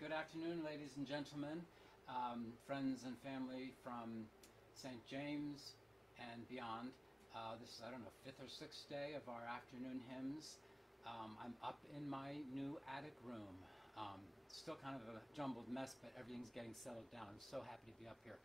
Good afternoon, ladies and gentlemen, um, friends and family from St. James and beyond. Uh, this is, I don't know, fifth or sixth day of our afternoon hymns. Um, I'm up in my new attic room. Um, still kind of a jumbled mess, but everything's getting settled down. I'm so happy to be up here.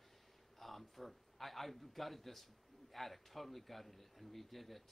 Um, for I, I gutted this attic, totally gutted it, and redid it.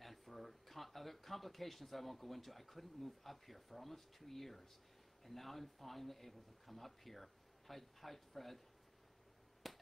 And for other complications I won't go into, I couldn't move up here for almost two years and now I'm finally able to come up here. Hi, hi Fred.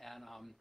And um,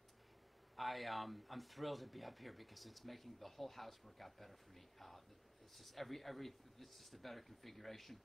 I, um, I'm thrilled to be up here because it's making the whole house work out better for me. Uh, it's just every, every, it's just a better configuration.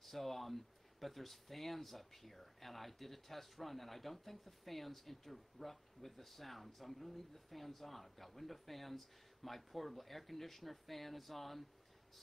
So, um, but there's fans up here, and I did a test run, and I don't think the fans interrupt with the sound, so I'm going to leave the fans on. I've got window fans, my portable air conditioner fan is on,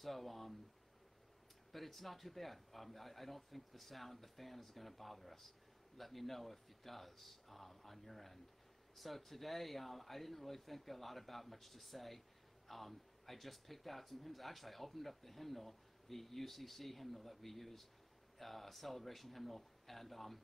so um, but it's not too bad. Um, I, I, don't think the sound, the fan is going to bother us. Let me know if it does um, on your end. So today, um, I didn't really think a lot about much to say. Um, I just picked out some hymns. Actually, I opened up the hymnal, the UCC hymnal that we use, uh, celebration hymnal, and um,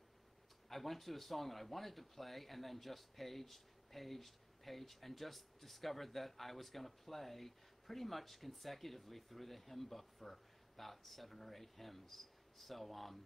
I went to a song that I wanted to play, and then just paged, paged, paged, and just discovered that I was going to play pretty much consecutively through the hymn book for about seven or eight hymns. So, um,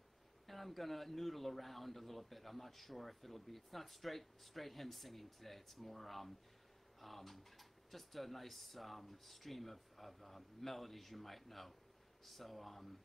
and I'm gonna noodle around a little bit. I'm not sure if it'll be. It's not straight straight hymn singing today. It's more um, um, just a nice um, stream of, of uh, melodies you might know. So, um,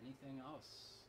anything else?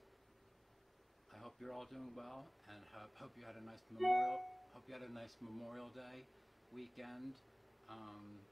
I hope you're all doing well, and hope, hope you had a nice memorial. Hope you had a nice Memorial Day weekend. Um,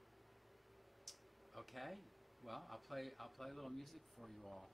okay. Well, I'll play I'll play a little music for you all.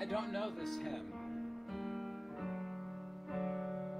I don't know this hymn.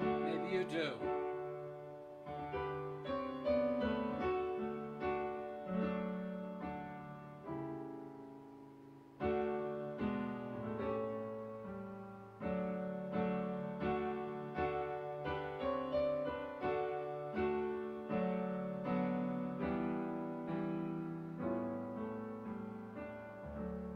Maybe you do.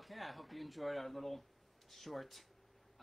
Okay, I hope you enjoyed our little short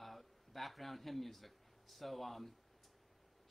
uh, background hymn music. So, um,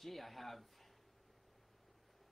gee, I have.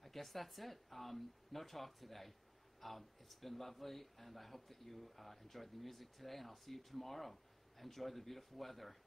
I guess that's it. Um, no talk today. Um, it's been lovely, and I hope that you uh, enjoyed the music today, and I'll see you tomorrow. Enjoy the beautiful weather,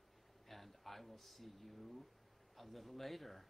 and I will see you a little later.